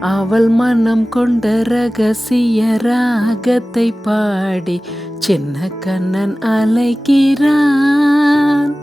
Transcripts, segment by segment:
அவள் மனம் கொண்ட ரகசிய ராகத்தை பாடி சின்ன கண்ணன் அலைக்கிறான்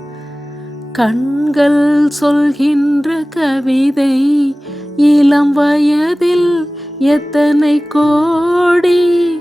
கண்கள் சொல்கின்ற கவிதை இளம் வயதில் எத்தனை கோடி?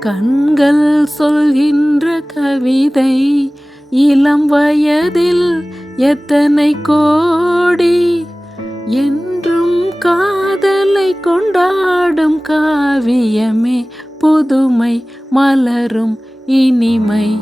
கண்கள் சொல்கின்ற கவிதை இளம் வயதில் எத்தனை கோடி? என் இதயமே புதுமை மலரும் இனிமை.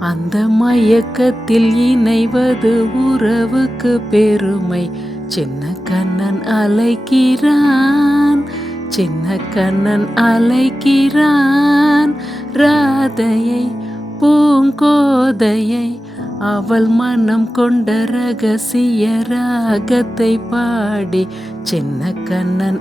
அந்த மயக்கத்தில் இணைவது உறவுக்கு பெருமை. சின்ன கண்ணன் அலைக்கிறான் சின்ன கண்ணன் அலைக்கிறான் ராதையை பூங்கோதையை அவள் மனம் கொண்ட ரகசிய ராகத்தை பாடி சின்ன கண்ணன்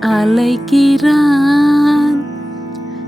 அலைக்கிறான்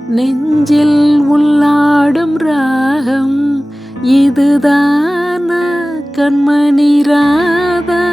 நெஞ்சில் உள்ளாடும் ராகம் இதுதானா? கண்மணி ராதா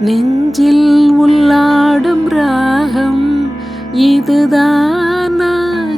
நெஞ்சில் உள்ளாடும் ராகம் இதுதானா?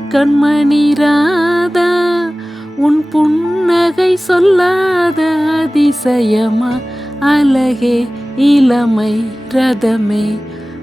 கண்மணி ராதா உன் புன்னகை சொல்லாத அதிசயமா? அழகே இளமை ரதமே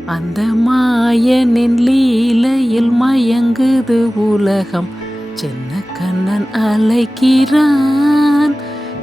அந்த மாயனின் லீலையில் மயங்குது உலகம். சின்ன கண்ணன் அலைக்கிறான்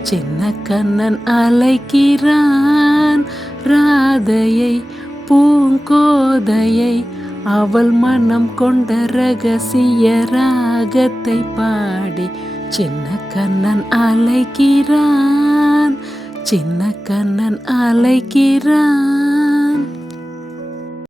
சின்ன கண்ணன் அலைக்கிறான் ராதையை பூங்கோதையை அவள் மனம் கொண்ட ரகசிய ராகத்தை பாடி சின்ன கண்ணன் அலைக்கிறான் சின்ன கண்ணன் அலைக்கிறான்